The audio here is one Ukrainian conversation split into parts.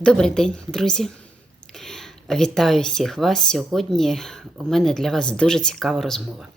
Добрий день, друзі. Вітаю всіх вас. Сьогодні у мене для вас дуже цікава розмова.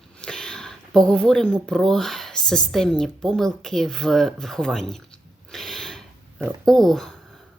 Поговоримо про системні помилки в вихованні. У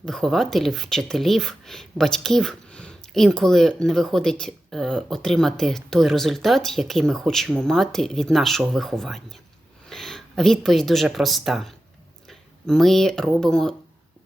вихователів, вчителів, батьків інколи не виходить е, отримати той результат, який ми хочемо мати від нашого виховання. Відповідь дуже проста. Ми робимо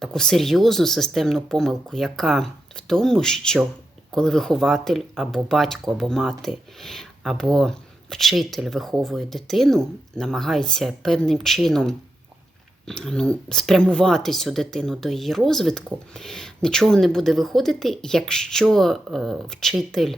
таку серйозну системну помилку, яка в тому, що коли вихователь або батько, або мати, або вчитель виховує дитину, намагається певним чином ну, спрямувати цю дитину до її розвитку, нічого не буде виходити, якщо е, вчитель,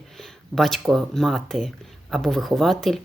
батько, мати або вихователь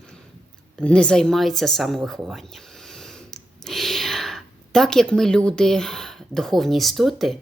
не займається самовихованням. Так як ми люди, духовні істоти,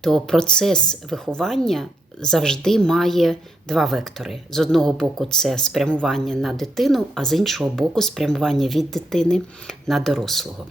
то процес виховання завжди має два вектори. З одного боку, це спрямування на дитину, а з іншого боку, спрямування від дитини на дорослого.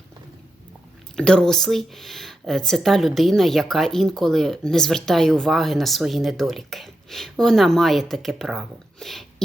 Дорослий е, це та людина, яка інколи не звертає уваги на свої недоліки. Вона має таке право.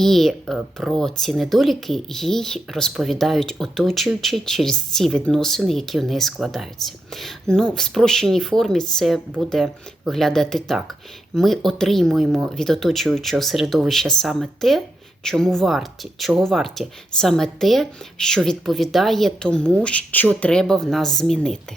І е, про ці недоліки їй розповідають оточуючи через ці відносини, які в неї складаються. Ну, в спрощеній формі це буде виглядати так: ми отримуємо від оточуючого середовища саме те, чому варті, чого варті, саме те, що відповідає тому, що треба в нас змінити.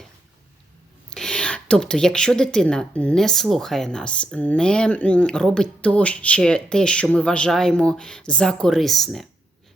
Тобто, якщо дитина не слухає нас, не робить то, ще, те, що ми вважаємо за корисне,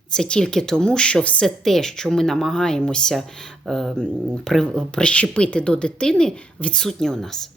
це тільки тому, що все те, що ми намагаємося е, при, прищепити до дитини, відсутнє у нас.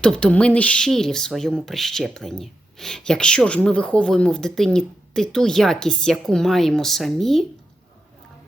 Тобто ми не щирі в своєму прищепленні. Якщо ж ми виховуємо в дитині ту якість, яку маємо самі,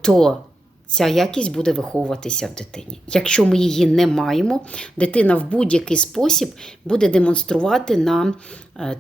то ця якість буде виховуватися в дитині. Якщо ми її не маємо, дитина в будь-який спосіб буде демонструвати нам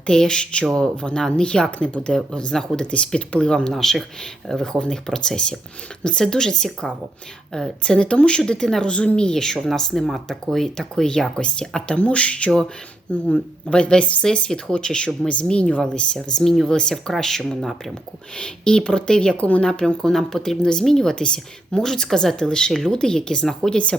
те, що вона ніяк не буде знаходитись під впливом наших е, виховних процесів. Ну, Це дуже цікаво. Е, це не тому, що дитина розуміє, що в нас немає такої, такої якості, а тому, що ну, весь всесвіт хоче, щоб ми змінювалися, змінювалися в кращому напрямку. І про те, в якому напрямку нам потрібно змінюватися, можуть сказати лише люди, які знаходяться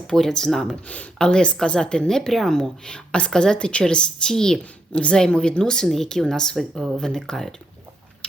поряд з нами. Але сказати не прямо, а сказати через ті взаємовідносини, які у нас виникають.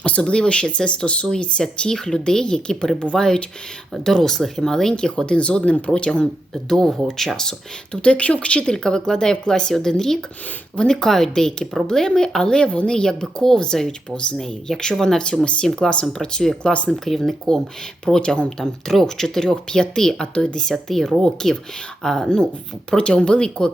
Особливо ще це стосується тих людей, які перебувають дорослих і маленьких один з одним протягом довгого часу. Тобто, якщо вчителька викладає в класі один рік, виникають деякі проблеми, але вони якби ковзають повз нею. Якщо вона в цьому з класом працює класним керівником протягом там, 3, 4, 5, а то й 10 років, а, ну, протягом великої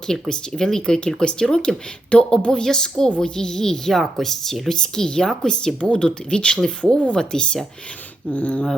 кількості, великої кількості років, то обов'язково її якості, людські якості будуть відшлифовуватися,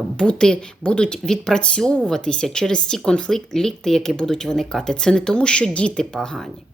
бути, будуть відпрацьовуватися через ті конфлікти, які будуть виникати. Це не тому, що діти погані.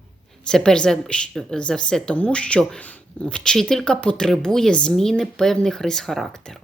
Це перш за, за все тому, що вчителька потребує зміни певних рис характеру.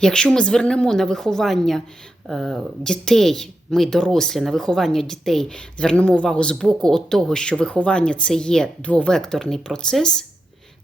Якщо ми звернемо на виховання е, дітей, ми дорослі, на виховання дітей, звернемо увагу з боку от того, що виховання це є двовекторний процес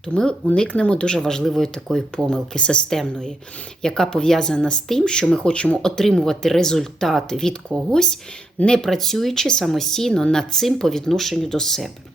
то ми уникнемо дуже важливої такої помилки системної, яка пов'язана з тим, що ми хочемо отримувати результат від когось, не працюючи самостійно над цим по відношенню до себе.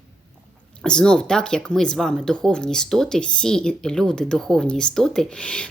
Знов, так як ми з вами духовні істоти, всі люди духовні істоти,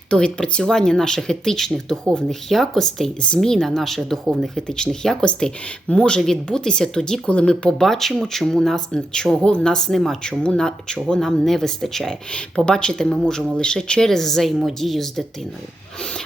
то відпрацювання наших етичних духовних якостей, зміна наших духовних етичних якостей може відбутися тоді, коли ми побачимо, чому нас, чого в нас нема, чому на, чого нам не вистачає. Побачити ми можемо лише через взаємодію з дитиною.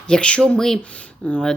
Якщо ми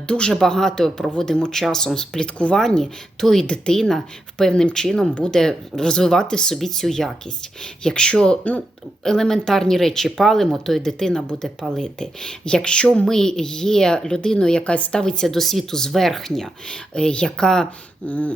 дуже багато проводимо часом в пліткуванні, то і дитина певним чином буде розвивати в собі цю якість. Якщо ну, елементарні речі палимо, то і дитина буде палити. Якщо ми є людиною, яка ставиться до світу зверхня, е, яка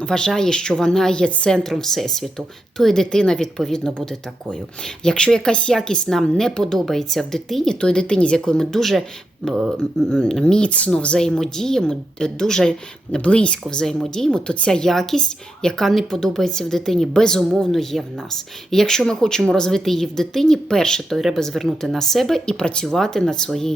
вважає, що вона є центром всесвіту, то і дитина, відповідно, буде такою. Якщо якась якість нам не подобається в дитині, то і дитині, з якою ми дуже міцно взаємодіємо, е, дуже близько взаємодіємо, то ця якість, яка не подобається в дитині, безумовно є в нас. І якщо ми хочемо розвити її в дитині, перше, то треба звернути на себе і працювати над своєю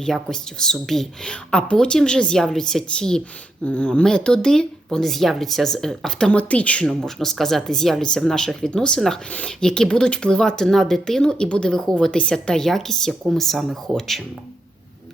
якостю в собі. А потім вже з'являться ті методи, вони з'являться е, автоматично, можна сказати, з'являться в наших відносинах, які будуть впливати на дитину і буде виховуватися та якість, яку ми саме хочемо.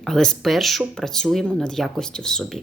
Але спершу працюємо над якостю в собі.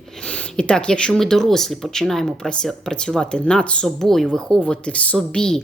І так, якщо ми дорослі починаємо працювати над собою, виховувати в собі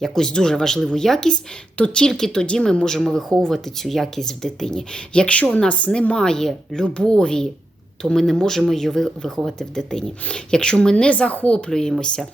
якусь дуже важливу якість, то тільки тоді ми можемо виховувати цю якість в дитині. Якщо в нас немає любові, то ми не можемо її виховати в дитині. Якщо ми не захоплюємося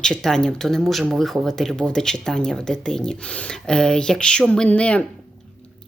читанням, то не можемо виховати любов до читання в дитині. Е, якщо ми не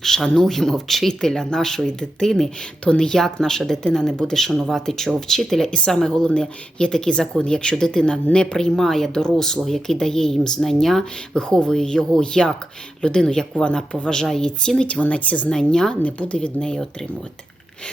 шануємо вчителя нашої дитини, то ніяк наша дитина не буде шанувати цього вчителя. І саме головне, є такий закон: якщо дитина не приймає дорослого, який дає їм знання, виховує його як людину, яку вона поважає і цінить, вона ці знання не буде від неї отримувати.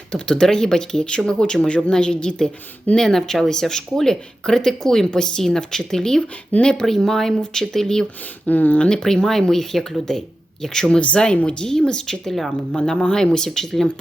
Тобто, дорогі батьки, якщо ми хочемо, щоб наші діти не навчалися в школі, критикуємо постійно вчителів, не приймаємо вчителів, не приймаємо їх як людей. Якщо ми взаємодіємо з вчителями, ми намагаємося вчителям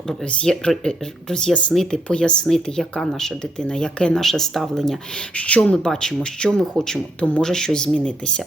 роз'яснити, пояснити, яка наша дитина, яке наше ставлення, що ми бачимо, що ми хочемо, то може щось змінитися.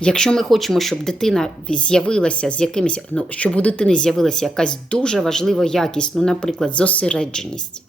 Якщо ми хочемо, щоб дитина з'явилася з якимись, ну щоб у дитини з'явилася якась дуже важлива якість, ну, наприклад, зосередженість.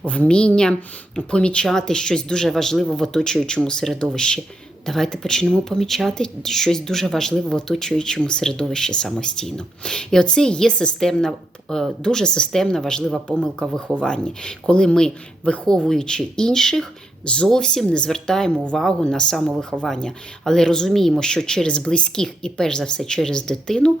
Вміння помічати щось дуже важливе в оточуючому середовищі. Давайте почнемо помічати щось дуже важливе в оточуючому середовищі самостійно. І оце є системна, е, дуже системна важлива помилка в вихованні, коли ми, виховуючи інших, зовсім не звертаємо увагу на самовиховання, але розуміємо, що через близьких і перш за все через дитину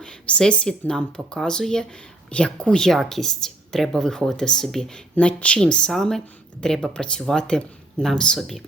Всесвіт нам показує, яку якість треба виховати в собі, над чим саме треба працювати нам собі.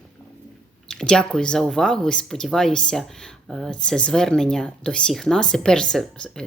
Дякую за увагу і сподіваюся, е, це звернення до всіх нас. І перш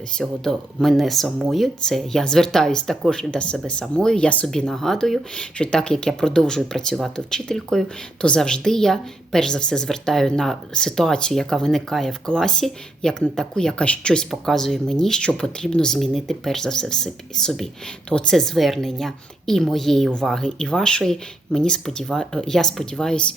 всього до мене самої. Це я звертаюсь також до себе самої. Я собі нагадую, що так як я продовжую працювати вчителькою, то завжди я перш за все звертаю на ситуацію, яка виникає в класі, як на таку, яка щось показує мені, що потрібно змінити перш за все в собі-. То це звернення і моєї уваги, і вашої. Мені сподіва... я сподіваюся,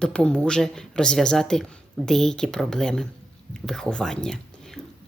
допоможе розв'язати деякі проблеми виховання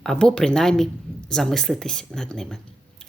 або принаймні замислитись над ними.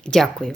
Дякую.